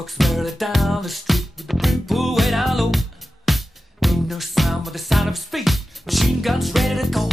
Steve walks barely down the street with the brim pool way down low. Ain't no sound but the sound of speed. Machine guns ready to go.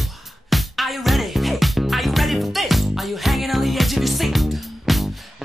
Are you ready? Hey, are you ready for this? Are you hanging on the edge of your seat?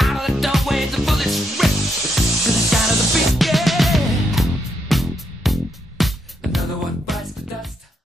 Out of the doorway, the bullets rip to the sound of the beat. Yeah. Another one bites the dust.